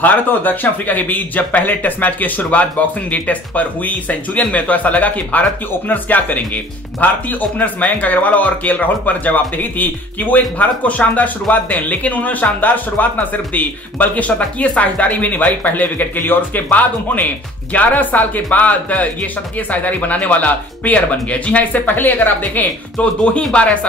भारत और दक्षिण अफ्रीका के बीच जब पहले टेस्ट मैच की शुरुआत बॉक्सिंग डे टेस्ट पर हुई सेंचुरियन में तो ऐसा लगा कि भारत की ओपनर्स क्या करेंगे। भारतीय ओपनर्स मयंक अग्रवाल और केएल राहुल पर जवाबदेही थी कि वो एक भारत को शानदार शुरुआत दें, लेकिन उन्होंने शानदार शुरुआत न सिर्फ़ दी, बल्कि शतकीय साझेदारी भी निभाई पहले विकेट के लिए, और उसके बाद उन्होंने 11 साल के बाद ये शतकीय साझेदारी बनाने वाला पेयर बन गया। जी हाँ इससे पहले अगर आप देखें तो दो ही बार ऐसा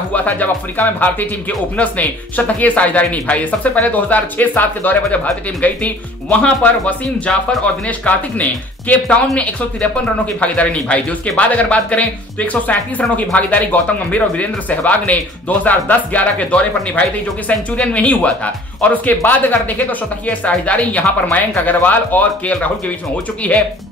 हुआ था जब अफ्रीका में भारतीय टीम के ओपनर्स ने शतकीय साझेदारी निभाई। सबसे पहले 2006-7 के दौरे पर जब भारतीय टीम गई थी वहाँ पर वसीम जाफ़र और दिनेश कार्तिक ने केप टाउन में एक रनों की भागीदारी निभाई थी। उसके बाद अगर बात करें तो एक सौ सैंतीस रनों की भागीदारी गौतम गंभीर और वीरेंद्र सहवाग ने 2010-11 के दौरे पर निभाई थी, जो कि सेंचुरियन में ही हुआ था। और उसके बाद अगर देखें तो शतकीय साझेदारी यहाँ पर मयंक अग्रवाल और के राहुल के बीच में हो चुकी है।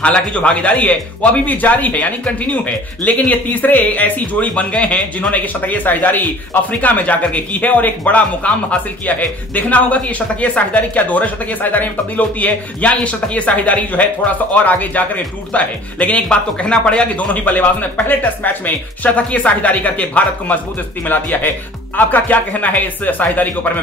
हालाँकि जो भागीदारी है, वो अभी भी जारी है, यानी कंटिन्यू है। लेकिन ये तीसरे ऐसी जोड़ी बन गए हैं, जिन्होंने ये शतकीय साझेदारी अफ्रीका में जाकर के की है और एक बड़ा मुकाम हासिल किया है। देखना होगा कि ये शतकीय साझेदारी क्या दोहरे शतकीय साझेदारी में तब्दील होती है, या ये शतकीय साझेदारी जो है थोड़ा सा और आगे जाकर टूटता है। लेकिन एक बात तो कहना पड़ेगा कि दोनों ही बल्लेबाजों ने पहले टेस्ट मैच में शतकीय साझेदारी करके भारत को मज़बूत स्थिति मिला दिया है। आपका क्या कहना है इस साझेदारी के ऊपर? में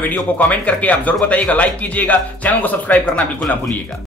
वीडियो को कमेंट करके आप ज़रूर बताइएगा लाइक कीजिएगा, चैनल को सब्सक्राइब करना बिल्कुल ना भूलिएगा।